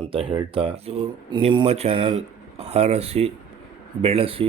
ಅಂತ ಹೇಳ್ತಾ, ಇದು ನಿಮ್ಮ ಚಾನಲ್ ಹಾರಸಿ, ಬೆಳೆಸಿ,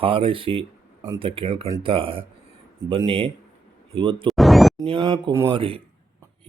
ಹಾರೈಸಿ ಅಂತ ಕೇಳ್ಕೊಳ್ತಾ ಬನ್ನಿ. ಇವತ್ತು ಕನ್ಯಾಕುಮಾರಿ,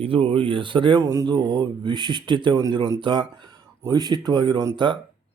ಇದು ಹೆಸರೇ ಒಂದು ವಿಶಿಷ್ಟತೆ ಹೊಂದಿರುವಂಥ ವೈಶಿಷ್ಟ್ಯವಾಗಿರುವಂಥ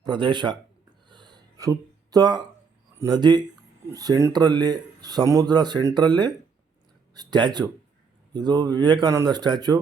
ಪ್ರದೇಶ. ಸುತ್ತ ನದಿ ಸೆಂಟ್ರಲ್ಲಿ ಸಮುದ್ರ ಸೆಂಟ್ರಲ್ಲಿ ಸ್ಟ್ಯಾಚು ಇದು ವಿವೇಕಾನಂದ ಸ್ಟ್ಯಾಚು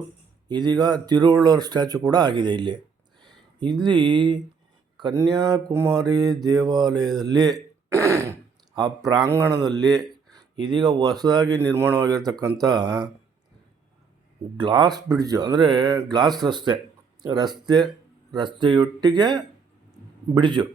ಇದೀಗ ತಿರುವಳ್ಳೂರ್ ಸ್ಟ್ಯಾಚು ಕೂಡ ಆಗಿದೆ ಇಲ್ಲಿ. ಇಲ್ಲಿ ಕನ್ಯಾಕುಮಾರಿ ದೇವಾಲಯದಲ್ಲಿ, ಆ ಪ್ರಾಂಗಣದಲ್ಲಿ ಇದೀಗ ಹೊಸದಾಗಿ ನಿರ್ಮಾಣವಾಗಿರ್ತಕ್ಕಂಥ ಗ್ಲಾಸ್ ಬ್ರಿಡ್ಜ್, ಅಂದರೆ ಗ್ಲಾಸ್ ರಸ್ತೆ ರಸ್ತೆ, ರಸ್ತೆಯೊಟ್ಟಿಗೆ ಬ್ರಿಡ್ಜು.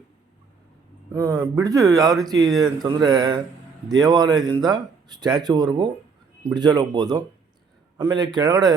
ಬ್ರಿಡ್ಜು ಯಾವ ರೀತಿ ಇದೆ ಅಂತಂದರೆ ದೇವಾಲಯದಿಂದ ಸ್ಟ್ಯಾಚುವರೆಗೂ ಬ್ರಿಡ್ಜಲ್ಲಿ ಹೋಗ್ಬೋದು. ಆಮೇಲೆ ಕೆಳಗಡೆ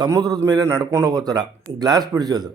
ಸಮುದ್ರದ ಮೇಲೆ ನಡ್ಕೊಂಡು ಹೋಗೋ ಥರ, ಗ್ಲಾಸ್ ಬ್ರಿಡ್ಜ್ ಅದು.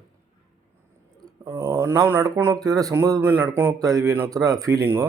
ನಾವು ನಡ್ಕೊಂಡು ಹೋಗ್ತಿದ್ರೆ ಸಮುದ್ರದ ಮೇಲೆ ನಡ್ಕೊಂಡು ಹೋಗ್ತಾ ಇದ್ದೀವಿ ಅನ್ನೋ ಥರ ಫೀಲಿಂಗು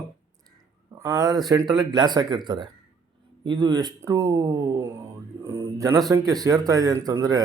ಆದರೆ ಸೆಂಟ್ರಲ್ಲಿ ಗ್ಲಾಸ್ ಹಾಕಿರ್ತಾರೆ. ಇದು ಎಷ್ಟು ಜನಸಂಖ್ಯೆ ಸೇರ್ತಾ ಇದೆ ಅಂತಂದರೆ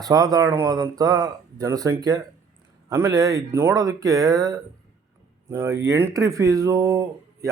ಅಸಾಧಾರಣವಾದಂಥ ಜನಸಂಖ್ಯೆ. ಆಮೇಲೆ ಇದು ನೋಡೋದಕ್ಕೆ ಎಂಟ್ರಿ ಫೀಸು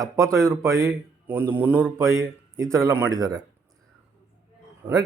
ಎಪ್ಪತ್ತೈದು ರೂಪಾಯಿ, ಒಂದು ಮುನ್ನೂರು ರೂಪಾಯಿ ಈ ಥರ ಎಲ್ಲ ಮಾಡಿದ್ದಾರೆ. ಅಂದರೆ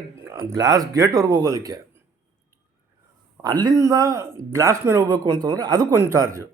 ಗ್ಲಾಸ್ ಗೇಟ್ವರೆಗೂ ಹೋಗೋದಕ್ಕೆ. ಅಲ್ಲಿಂದ ಗ್ಲಾಸ್ ಮೇಲೆ ಹೋಗ್ಬೇಕು ಅಂತಂದರೆ ಅದಕ್ಕೊಂದು ಚಾರ್ಜು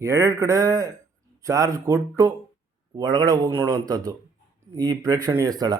ಎರಡೆರಡು ಕಡೆ ಚಾರ್ಜ್ ಕೊಟ್ಟು ಒಳಗಡೆ ಹೋಗಿ ನೋಡುವಂಥದ್ದು. ಈ ಪ್ರೇಕ್ಷಣೀಯ ಸ್ಥಳ,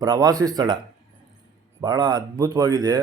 ಪ್ರವಾಸಿ ಸ್ಥಳ. ಭಾಳ ಅದ್ಭುತವಾಗಿದೆ.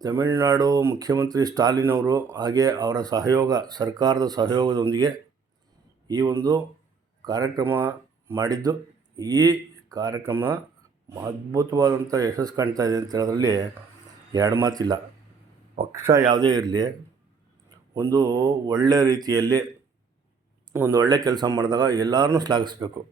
ತಮಿಳುನಾಡು ಮುಖ್ಯಮಂತ್ರಿ ಸ್ಟಾಲಿನ್ ಅವರು ಹಾಗೆ ಅವರ ಸಹಯೋಗ, ಸರ್ಕಾರದ ಸಹಯೋಗದೊಂದಿಗೆ ಈ ಒಂದು ಕಾರ್ಯಕ್ರಮ ಮಾಡಿದ್ದು. ಈ ಕಾರ್ಯಕ್ರಮ ಅದ್ಭುತವಾದಂಥ ಯಶಸ್ಸು ಕಾಣ್ತಾ ಇದೆ ಅಂತ ಹೇಳೋದ್ರಲ್ಲಿ ಎರಡು ಮಾತಿಲ್ಲ. ಪಕ್ಷ ಯಾವುದೇ ಇರಲಿ, ಒಂದು ಒಳ್ಳೆಯ ರೀತಿಯಲ್ಲಿ, ಒಂದು ಒಳ್ಳೆ ಕೆಲಸ ಮಾಡಿದಾಗ ಎಲ್ಲರನ್ನೂ ಶ್ಲಾಘಿಸಬೇಕು.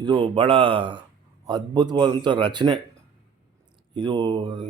ಇದು ಭಾಳ ಅದ್ಭುತವಾದಂಥ ರಚನೆ. ಇದು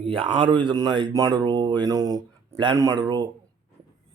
ಯಾರು ಇದನ್ನು ಇದು ಮಾಡೋರು ಏನು ಪ್ಲ್ಯಾನ್ ಮಾಡೋರು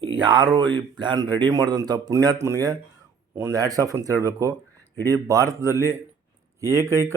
ಯಾರು ಈ ಪ್ಲ್ಯಾನ್ ರೆಡಿ ಮಾಡಿದಂಥ ಪುಣ್ಯಾತ್ಮನಿಗೆ ಒಂದು ಹ್ಯಾಟ್ಸ್ ಆಫ್ ಅಂತ ಹೇಳಬೇಕು. ಇಡೀ ಭಾರತದಲ್ಲಿ ಏಕೈಕ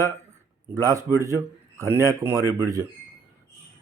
glass bridge, Kanyakumari bridge.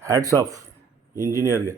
Hats off ಇಂಜಿನಿಯರ್ಗೆ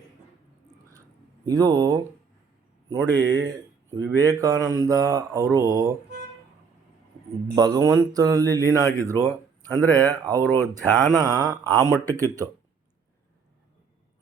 ಇದು ನೋಡಿ ವಿವೇಕಾನಂದ ಅವರು ಭಗವಂತನಲ್ಲಿ ಲೀನ ಆಗಿದ್ದರು ಅಂದರೆ ಅವರು ಧ್ಯಾನ ಆ ಮಟ್ಟಕ್ಕಿತ್ತು.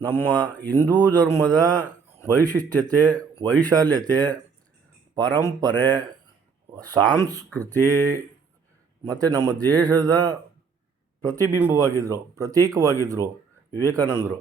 ನಮ್ಮ ಹಿಂದೂ ಧರ್ಮದ ವೈಶಿಷ್ಟ್ಯತೆ, ವೈಶಾಲ್ಯತೆ, ಪರಂಪರೆ, ಸಂಸ್ಕೃತಿ, ಮತ್ತು ನಮ್ಮ ದೇಶದ ಪ್ರತಿಬಿಂಬವಾಗಿದ್ದರು ಪ್ರತೀಕವಾಗಿದ್ದರು ವಿವೇಕಾನಂದರು.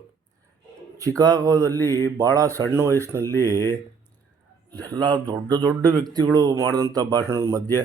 ಚಿಕಾಗೋದಲ್ಲಿ ಭಾಳ ಸಣ್ಣ ವಯಸ್ಸಿನಲ್ಲಿ ಎಲ್ಲ ದೊಡ್ಡ ದೊಡ್ಡ ವ್ಯಕ್ತಿಗಳು ಮಾಡಿದಂಥ ಭಾಷಣದ ಮಧ್ಯೆ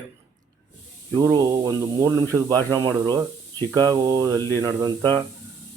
ಇವರು ಒಂದು ಮೂರು ನಿಮಿಷದ ಭಾಷಣ ಮಾಡಿದ್ರು. ಚಿಕಾಗೋದಲ್ಲಿ ನಡೆದಂಥ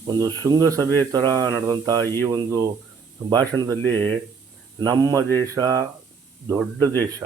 ಒಂದು ಶೃಂಗಸಭೆ ಥರ ನಡೆದಂಥ ಈ ಒಂದು ಭಾಷಣದಲ್ಲಿ ನಮ್ಮ ದೇಶ ದೊಡ್ಡ ದೇಶ.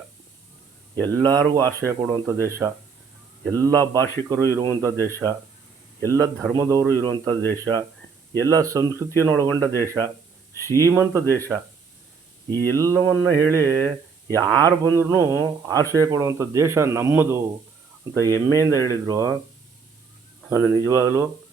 ಎಲ್ಲರಿಗೂ ಆಶ್ರಯ ಕೊಡುವಂಥ ದೇಶ. ಎಲ್ಲ ಭಾಷಿಕರು ಇರುವಂಥ ದೇಶ. ಎಲ್ಲ ಧರ್ಮದವರು ಇರುವಂಥ ದೇಶ. ಎಲ್ಲ ಸಂಸ್ಕೃತಿಯನ್ನು ಒಳಗೊಂಡ ದೇಶ, ಶ್ರೀಮಂತ ದೇಶ, ಈ ಎಲ್ಲವನ್ನು ಹೇಳಿ ಯಾರು ಬಂದ್ರೂ ಆಶ್ರಯ ಕೊಡುವಂಥ ದೇಶ ನಮ್ಮದು ಅಂತ ಹೆಮ್ಮೆಯಿಂದ ಹೇಳಿದರು. ಅದು ನಿಜವಾಗಲೂ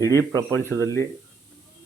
ಇಡೀ ಪ್ರಪಂಚದಲ್ಲಿ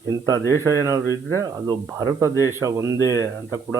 ಇಂಥ ದೇಶ ಏನಾದರೂ ಇದ್ದರೆ ಅದು ಭಾರತ ದೇಶ ಒಂದೇ ಅಂತ ಕೂಡ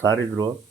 ಸಾರಿದರು.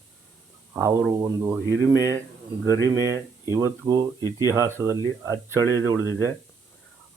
ಅವರು ಒಂದು ಹಿರಿಮೆ, ಗರಿಮೆ ಇವತ್ತಿಗೂ ಇತಿಹಾಸದಲ್ಲಿ ಅಚ್ಚಳಿಯದೆ ಉಳಿದಿದೆ.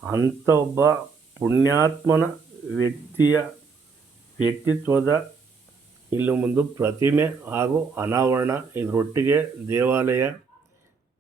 ಅಂಥ ಒಬ್ಬ ಪುಣ್ಯಾತ್ಮನ ವ್ಯಕ್ತಿಯ ವ್ಯಕ್ತಿತ್ವದ ಇಲ್ಲಿ ಒಂದು ಪ್ರತಿಮೆ ಹಾಗೂ ಅನಾವರಣ ಇದರೊಟ್ಟಿಗೆ ದೇವಾಲಯ,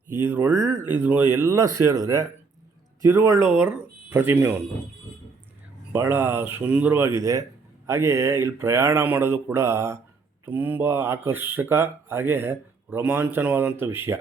ಇದ್ರೊಳ್ ಇದು ಎಲ್ಲ ಸೇರಿದ್ರೆ ತಿರುವಳ್ಳುವರ್ ಪ್ರತಿಮೆ ಒಂದು. ಭಾಳ ಸುಂದರವಾಗಿದೆ. ಹಾಗೆ ಇಲ್ಲಿ ಪ್ರಯಾಣ ಮಾಡೋದು ಕೂಡ ತುಂಬ ಆಕರ್ಷಕ ಹಾಗೆ ರೋಮಾಂಚನವಾದಂಥ ವಿಷಯ.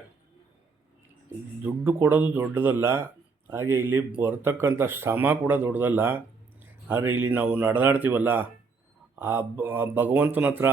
ದುಡ್ಡು ಕೊಡೋದು ದೊಡ್ಡದಲ್ಲ ಹಾಗೆ ಇಲ್ಲಿ ಬರ್ತಕ್ಕಂಥ ಶ್ರಮ ಕೂಡ ದೊಡ್ಡದಲ್ಲ. ಆದರೆ ಇಲ್ಲಿ ನಾವು ನಡೆದಾಡ್ತೀವಲ್ಲ, ಆ ಭಗವಂತನ ಹತ್ರ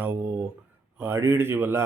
ನಾವು ಅಡಿ ಹಿಡಿತೀವಲ್ಲ,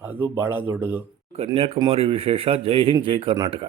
ಅದು ಭಾಳ ದೊಡ್ಡದು. ಕನ್ಯಾಕುಮಾರಿ ವಿಶೇಷ, ಜೈ ಹಿಂದ್, ಜೈ ಕರ್ನಾಟಕ.